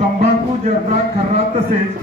तंबाखू जर्दा खर्रा तसेच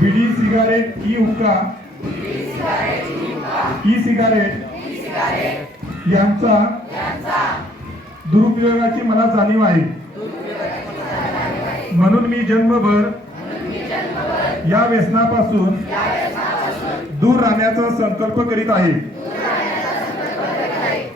बिडी सिगारेट ई हुक्का ई सिगारेट यांचा दुरुपयोगाची मला जाणीव आहे. म्हणून मी जन्मभर या व्यसनापासून दूर राहण्याचा संकल्प करीत आहे.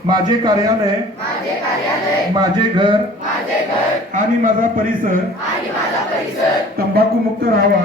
माझे कार्यालय माझे घर आणि माझा परिसर तंबाखू मुक्त राहावा.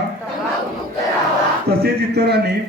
तसेच इतरांनी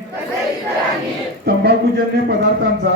तंबाखूजन्य पदार्थांचा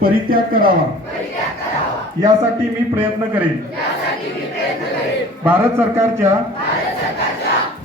परित्याग करावा. यासाठी मी प्रयत्न करेन. भारत सरकारच्या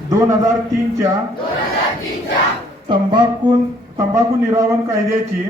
दोन हजार तीनच्या तंबाखू तंबाखू निरावण कायद्याची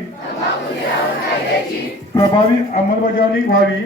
प्रभावी अंमलबजावणी व्हावी.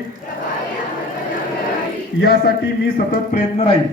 यासाठी मी सतत प्रयत्न राहील.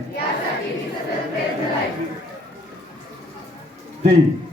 जय